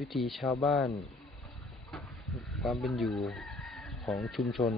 วิถีชาวบ้าน ความเป็นอยู่ของชุมชน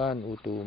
บ้านอูตูม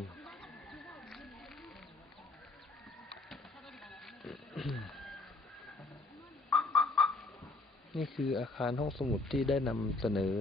นี่คืออาคารห้องสมุดที่ได้นำเสนอ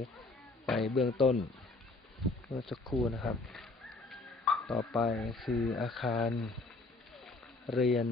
ไปเบื้องต้นเมื่อสักครู่นะครับ ต่อไปคืออาคารเรียน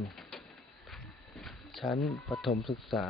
ชั้นประถมศึกษา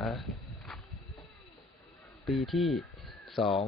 ปีที่สอง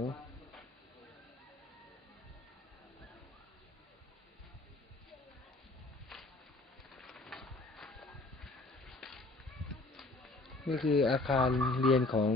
นี่คืออาคารเรียนของ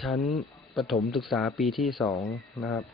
ชั้นประถมศึกษาปีที่สองนะครับ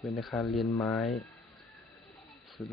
เป็นอาคารเรียนไม้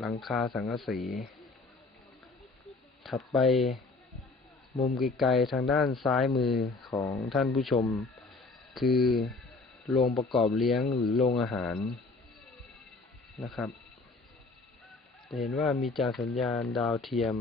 หลังคาสังกะสี ถัดไป มุมไกลๆทางด้านซ้ายมือของท่านผู้ชม คือโรงประกอบเลี้ยงหรือโรงอาหารนะครับจะเห็นว่ามีจานสัญญาณดาวเทียม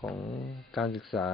ของการศึกษา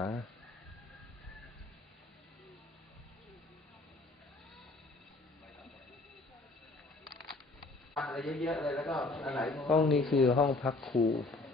หนห้องนี้คือห้องพักครู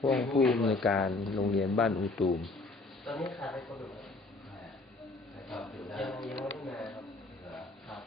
ห้องผู้อำนวยการโรงเรียนบ้านอูตูม ตอนนี้ขาดไปคนหนึ่งยังยังไม่ได้มาครับครับ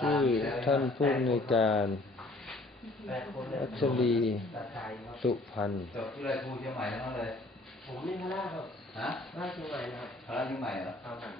ชื่อท่านผู้อำนวยการแปดคนเนี่ยวัชรีตาไทยครับสุพันธ์จบที่ไรครูเชียงใหม่ทั้งนั้นเลย ผมนี่พระราชครับฮะพระราชเชียงใหม่นะครับพระเชียงใหม่เหรอครับผม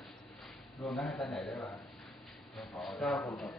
รวมนั้นไปไหนได้บ้างก็ผมครับ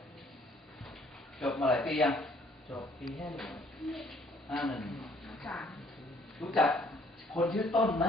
จบมาหลายปียัง จบปีแค่หนึ่งครับห้าหนึ่งรู้จัก คนชื่อต้นไหม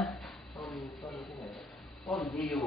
ต้นต้นที่ไหนครับต้นที่อยู่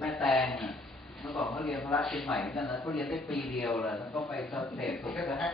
แม่แตงอะเมื่อก่อนเขาเรียนพระเชียงใหม่เหมือนกันนะเขาเรียนได้ปีเดียวเลยแล้วก็ไปสเตจตรงนั้น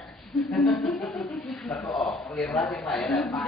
แล้วก็ออกเรียนพระเชียงใหม่นั่นแหละไป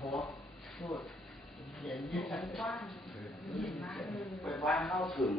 โอ้พูดเย็นยิ่งไปบ้านเข้าถึง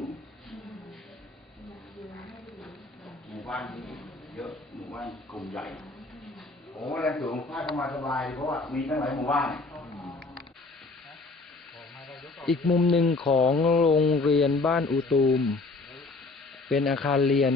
หมู่บ้านนี้เยอะหมู่บ้านกลุ่มใหญ่โอ้แรงสูงพาดเข้ามาสบายเพราะว่ามีตั้งหลายหมู่บ้าน อีกมุมหนึ่งของโรงเรียนบ้านอูตูม เป็นอาคารเรียน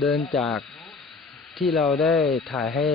เดินจากที่เราได้ถ่ายให้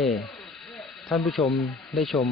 ท่านผู้ชมได้ชม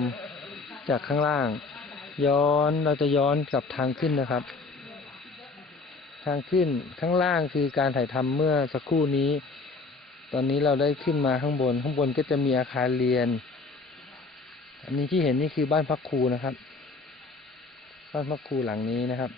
จากข้างล่าง ย้อนเราจะย้อนกลับทางขึ้นนะครับ ทางขึ้นข้างล่างคือการถ่ายทำเมื่อสักครู่นี้ ตอนนี้เราได้ขึ้นมาข้างบน ข้างบนก็จะมีอาคารเรียน อันนี้ที่เห็นนี่คือบ้านพักครูนะครับ บ้านพักครูหลังนี้นะครับ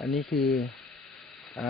อันนี้คืออ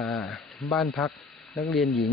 บ้านพักนักเรียนหญิง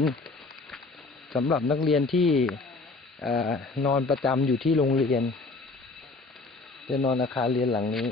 สำหรับนักเรียนที่อนอนประจำอยู่ที่โรงเรียน จะนอนอาคารเรียนหลังนี้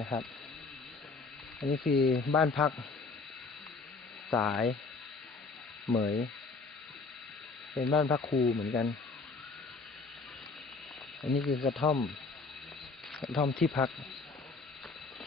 นะครับ อันนี้คือบ้านพัก สายเหมย เป็นบ้านพักครูเหมือนกัน อันนี้คือกระท่อมกระท่อมที่พัก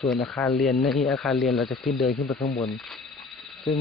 ส่วนอาคารเรียนในอาคารเรียนเราจะขึ้นเดินขึ้นไปข้างบน ซึ่ง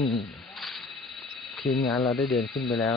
ทีมงานเราได้เดินขึ้นไปแล้ว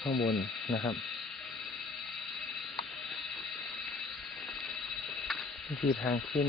ข้างบนนะครับนี่คือทางขึ้น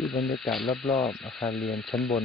ที่บรรยากาศรอบๆอาคารเรียนชั้นบน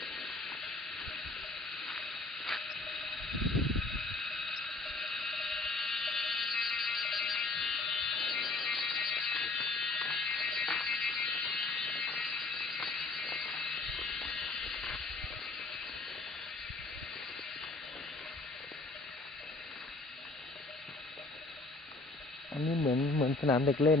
ันนี้เหมือนเหมือนสนามเด็กเล่น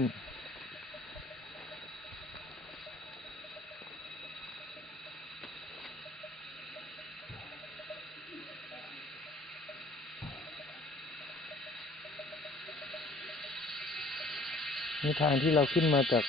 นี่ทางที่เราขึ้นมาจาก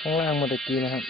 ข้างล่างมาตะกี้นะครับ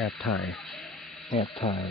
แอบถ่าย แอบถ่าย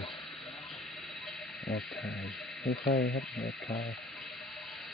แอบถ่ายไม่ค่อยครับแอบถ่าย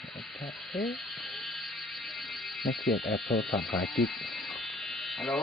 แอบถ่ายเอ๊ะนักเขียนแอบโทรศัพท์หากิ๊กฮัลโหล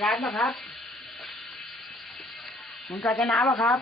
ยายป่ะครับคุณกาญจนาป่ะครับ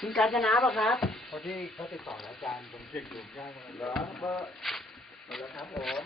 คุณกาญจนาป่ะครับพอที่เขาติดต่ออาจารย์ผมเช็คอยู่ได้ไหมเหรอเบอร์เบอร์ครับผม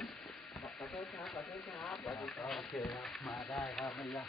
ขอโทษครับขอโทษครับขอโทษครับโอเคครับมาได้ครับไม่ยาก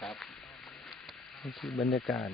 ครับนี่คือบรรยากาศ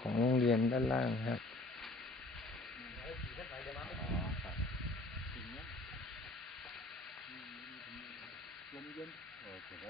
ของโรงเรียนด้านล่างครับ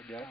เดี๋ยว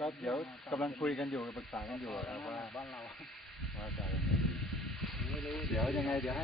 ก็เดี๋ยวกำลังคุยกันอยู่ปรึกษากันอยู่ครับว่าบ้านเราว่าจะยังไงไม่รู้ เดี๋ยวยังไงเดี๋ยวให้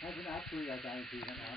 ให้คุณอาร์ตคุยกับอาจารย์อีกทีนะครั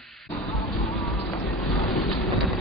บ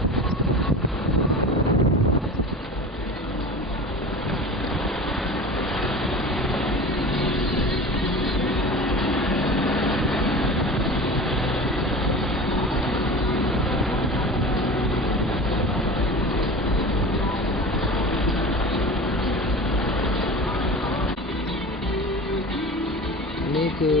คือ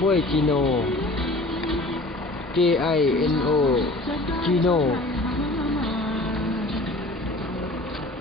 ห้วยจีโน J I N O จีโน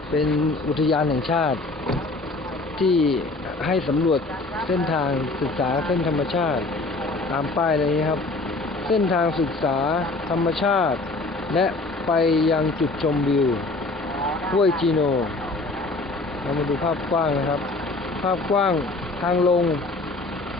เป็นอุทยานแห่งชาติ ที่ให้สำรวจเส้นทางศึกษาเส้นธรรมชาติ ตามป้ายเลยนะครับ เส้นทางศึกษาธรรมชาติ และไปยังจุดชมวิวห้วยจีโนเรามาดูภาพกว้างนะครับ ภาพกว้างทางลง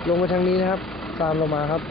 ลงไปทางนี้นะครับ ตามเรามาครับ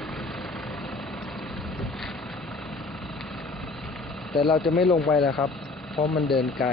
แต่เราจะไม่ลงไปแล้วครับ เพราะมันเดินไกล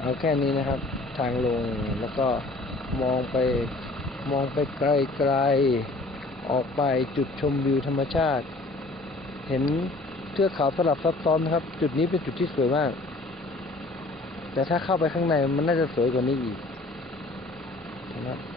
เอาแค่นี้นะครับ ทางลงแล้วก็มองไปมองไปไกลๆออกไปจุดชมวิวธรรมชาติ เห็นเทือกเขาสลับซับซ้อนนะครับ จุดนี้เป็นจุดที่สวยมาก แต่ถ้าเข้าไปข้างในมันน่าจะสวยกว่านี้อีกนะครับ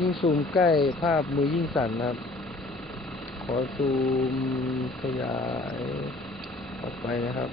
ยิ่งซูมใกล้ภาพมือยิ่งสั่นนะครับ ขอซูมขยายออกไปนะครับ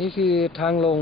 นี่คือทางลง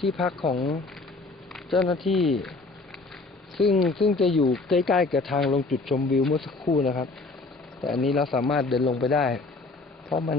ที่พักของเจ้าหน้าที่ ซึ่งซึ่งจะอยู่ใกล้ๆกับทางลงจุดชมวิวเมื่อสักครู่นะครับ แต่อันนี้เราสามารถเดินลงไปได้ เพราะมัน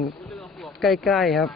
ใกล้ๆครับ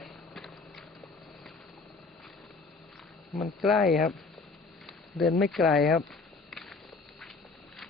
มันใกล้ครับ เดินไม่ไกลครับ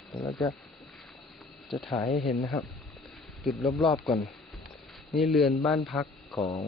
เดี๋ยวเราจะจะถ่ายให้เห็นนะครับ จุดรอบๆก่อน นี่เรือนบ้านพักของ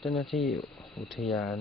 เจ้าหน้าที่อุทยาน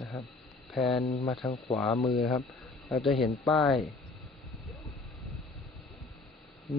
นะครับแผนมาทางขวามือครับ เราจะเห็นป้าย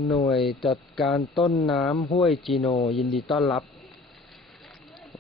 หน่วยจัดการต้นน้ำห้วยจีโน ยินดีต้อนรับ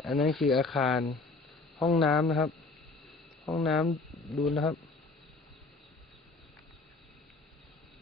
อันนั้นคืออาคารห้องน้ำนะครับ ห้องน้ำดูนะครับ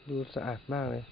ดูสะอาดมากเลย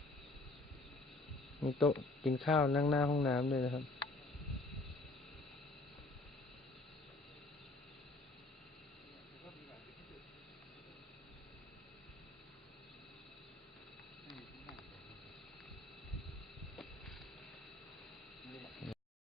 มีโต๊ะกินข้าวนั่งหน้าห้องน้ำด้วยนะครับ